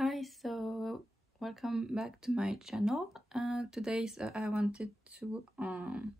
Hi, so welcome back to my channel. Uh, today uh, I wanted to um,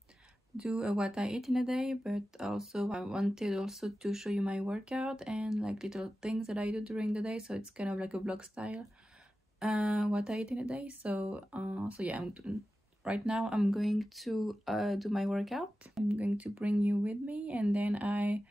do a what I eat in a day, but also I wanted also to show you my workout and like little things that I do during the day. So it's kind of like a vlog style uh, what I eat in a day. So uh, so yeah, I'm right now I'm going to uh, do my workout. I'm going to bring you with me, and then I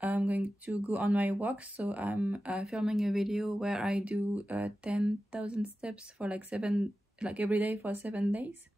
I'm going to go on my walk so I'm uh, filming a video where I do uh, 10,000 steps for like seven like every day for seven days.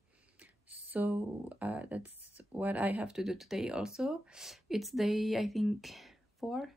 So uh, that's what I have to do today also. It's day I think four.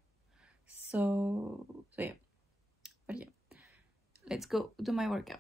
So so yeah. But yeah. Let's go do my workout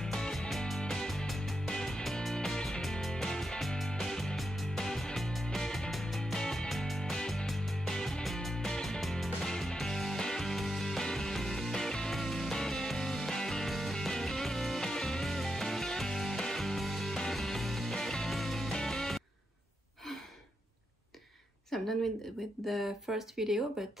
I'm done with, with the first video, but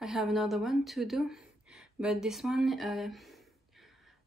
I have another one to do. But this one, uh,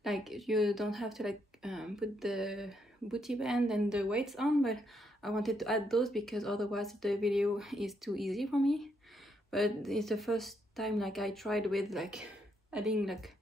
like you don't have to like um, put the booty band and the weights on, but I wanted to add those because otherwise the video is too easy for me. But it's the first time like I tried with like adding like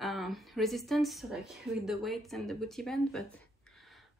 um, resistance, like with the weights and the booty band, but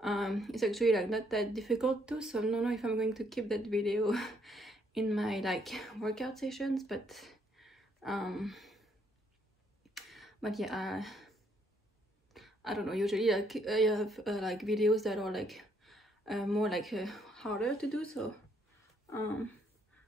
um, it's actually like not that difficult too so I don't know if I'm going to keep that video in my like workout sessions but um but yeah uh, I don't know usually like I have uh, like videos that are like uh, more like uh, harder to do so um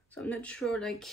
so I'm not sure like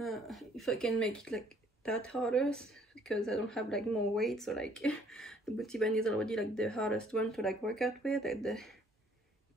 uh, if I can make it like that harder because I don't have like more weight so like the booty band is already like the hardest one to like work out with like the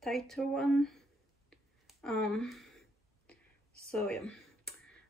tighter one. Um so yeah.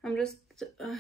I'm just uh,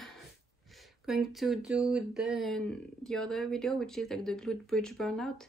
going to do the the other video which is like the glute bridge burnout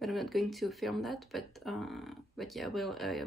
but I'm not going to film that but uh but yeah well uh,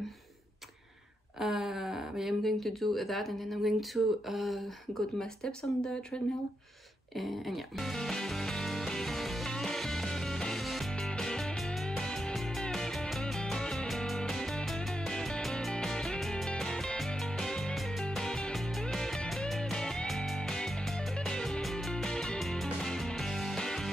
uh, I'm going to do that and then I'm going to uh, go to my steps on the treadmill and, and yeah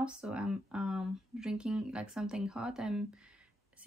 now, so I'm um, drinking like something hot. I'm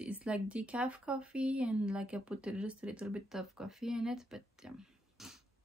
it's like decaf coffee and like I put just a little bit of coffee in it, but um,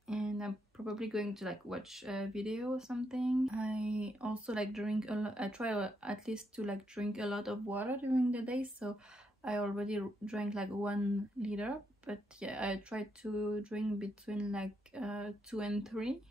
and I'm probably going to like watch a video or something. I also like drink a lot. I try at least to like drink a lot of water during the day, so I already drank like one liter, but yeah, I try to drink between like uh, two and three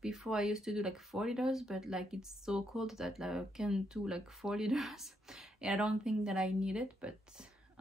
before I used to do like 4 liters but like it's so cold that like, I can do like 4 liters. And I don't think that I need it but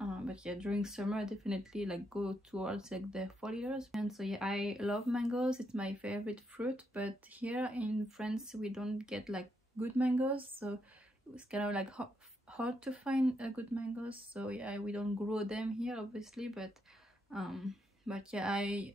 uh, but yeah during summer I definitely like go towards like the 4 liters. And so yeah I love mangoes. It's my favorite fruit. But here in France we don't get like good mangoes. So it was kind of like hard to find a good mangoes. So yeah we don't grow them here obviously. But um but yeah I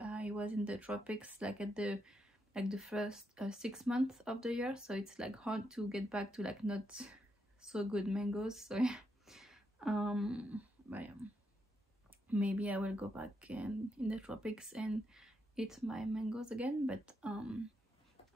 I was in the tropics like at the like the first uh, six months of the year. So it's like hard to get back to like not so good mangoes. So yeah. Um but yeah, maybe i will go back in in the tropics and eat my mangoes again. But um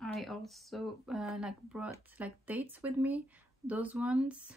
i also uh, like brought like dates with me. Those ones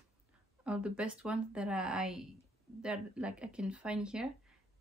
are the best ones that i that like i can find here.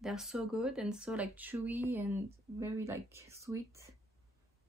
They're so good and so like chewy and very like sweet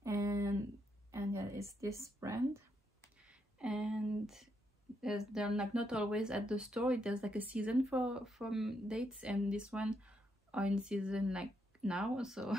and and yeah it's this brand. And they're like not always at the store. There's like a season for from dates and this one are in season like now. So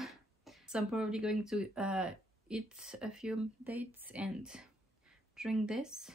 so i'm probably going to uh eat a few dates and drink this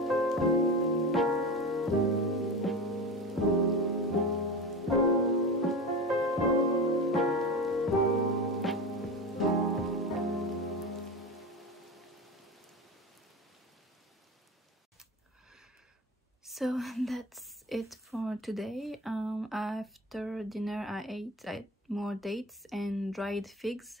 so that's it for today. Um, after dinner i ate I more dates and dried figs.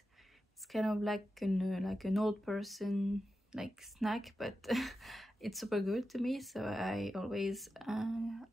It's kind of like an like an old person like snack but it's super good to me. So i always uh,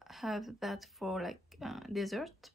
have that for like uh, dessert.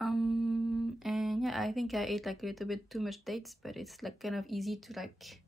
Um and yeah i think i ate like a little bit too much dates but it's like kind of easy to like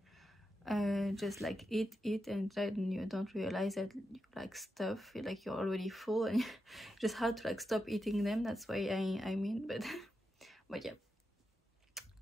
just like eat eat and then you don't realize that you like stuff like you're already full and just how to like stop eating them. That's why i i mean but but yeah.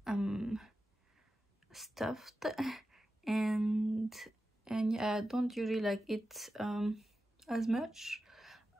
Um stuffed and and yeah I don't usually like eat um as much?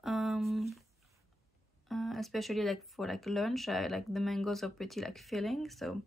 Um uh, especially like for like lunch I like the mangoes are pretty like filling so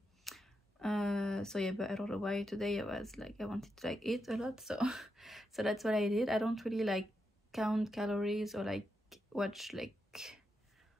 uh so yeah but i don't know why today i was like i wanted to like eat a lot so so that's what i did. I don't really like count calories or like watch like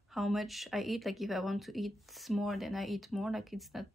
how much i eat. Like if i want to eat more then i eat more. Like it's not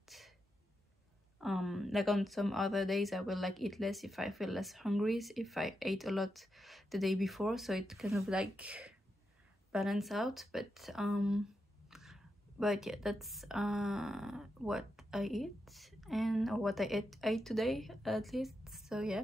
um like on some other days i will like eat less if i feel less hungry if i ate a lot the day before. So it kind of like balance out. But um but yeah that's uh what i eat and what i ate, ate today at least. So yeah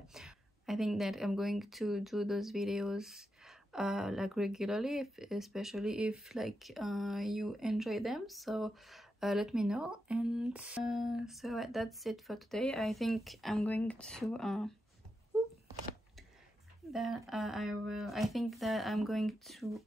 i think that i'm going to do those videos uh like regularly if, especially if like uh you enjoy them. So uh, let me know. And uh, so that's it for today. I think i'm going to uh then uh, i will i think that i'm going to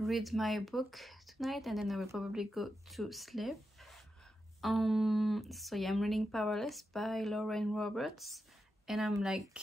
read my book tonight and then I will probably go to sleep. Um, so yeah, I'm reading Powerless by Lauren Roberts and I'm like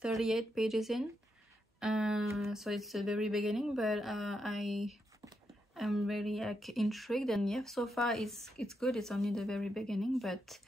38 pages in. Uh, so it's the very beginning, but uh, I am really like intrigued and yeah, so far it's it's good. It's only the very beginning, but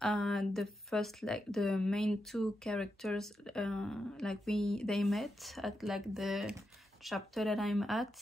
uh, the first like the main two characters uh, like we they met at like the chapter that I'm at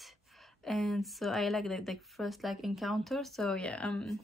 and so I like the, the first like encounter. So yeah um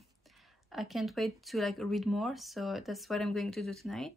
I can't wait to like read more. So that's what I'm going to do tonight.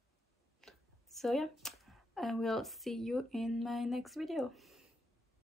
So yeah I will see you in my next video